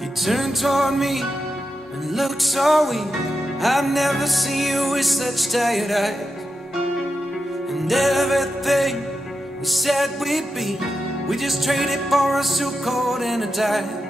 You turned toward me and looked so weak. I've never seen you with such tired eyes. And everything we said we'd be, we just traded for a suit coat and a tie.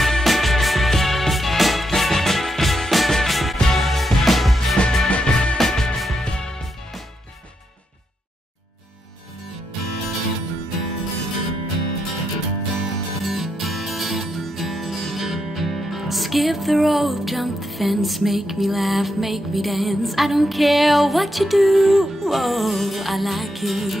Skip the rope, jump the fence, make me laugh, make me dance. I don't care what you do, whoa, I like you.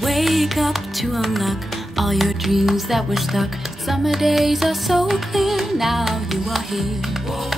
Wake up to unlock All your dreams that were stuck. Summer days are so clear. Now you are here.